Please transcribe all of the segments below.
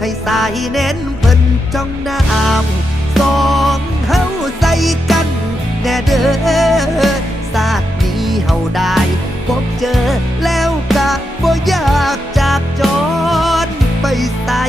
ให้สายเน้นเพิ่นจ้องน้ำสองเฮาใส่กัน แน่เด้อศาสตร์นี้เฮาได้พบเจอแล้วกะบ่อยากจากจรไปใส่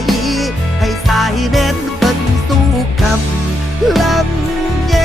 ให้สายเน้นเพิ่นสู้คำลำแย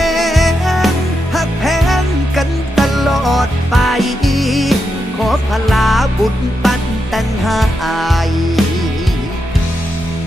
งหักแพงกันตลอดไป ขอพลาบุญปันแต่งหา